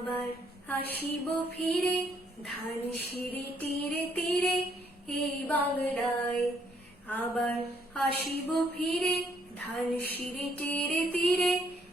আবার আসিব ফিরে, ধান সিঁড়ি তীরে তীরে এই বাংলায়। আবার আসিব ফিরে, ধান সিঁড়ি তীরে তীরে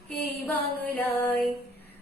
এই বাংলায়।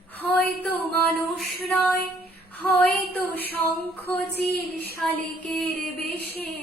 হয়তো মানুষ নয়, হয়তো শঙ্খ চিল শালিকের বেশে।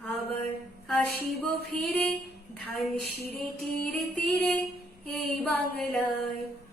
আবার আসিব ফিরে, ধান সিঁড়ি তীরে তীরে এই বাংলায়।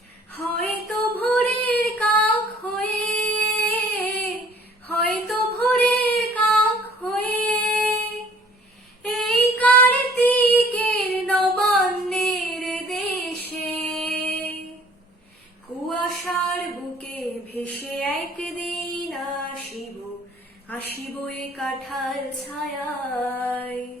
ভেসে একদিন আসিব আসিব এ কাঠাল ছায়ায়।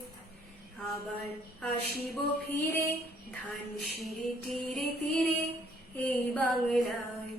আবার আসিব ফিরে, ধান সিঁড়ি তীরে তীরে এই বাংলায়।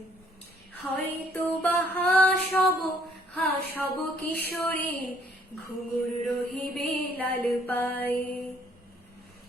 হয়তো বা হাসব হাসব কিশোরী, ঘুঙুর রহিবে লাল পায়ে।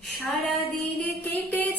সারাদিন কেটে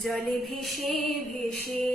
জলে ভেসে ভেসে।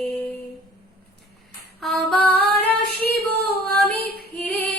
আবার আসিব আমি ফিরে,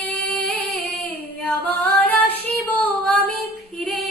আবার আসিব আমি ফিরে।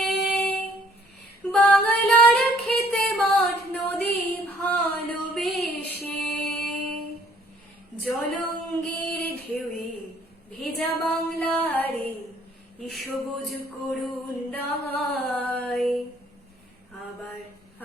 বাংলার খেতে মাঠ নদী ভালোবেসে, জলঙ্গির ঢেউয়ে ভেজা বাংলারে সবুজ করুন ডাঙায়। আবার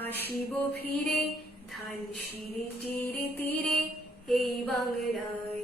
আসিব ফিরে, ধান সিঁড়ি তীরে তীরে এই বাংলায়।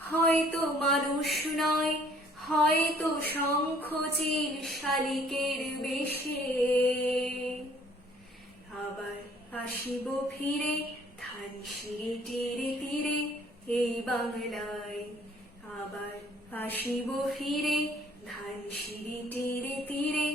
হয়তো মানুষ নয়, হয়তো শঙ্খ চিল শালিকের বেশে। আবার আসিব ফিরে, ধান সিঁড়ি তীরে তীরে এই বাংলায়। আবার আসিব ফিরে, ধান সিঁড়ি তীরে তীরে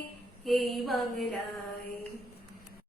এই বাংলায়।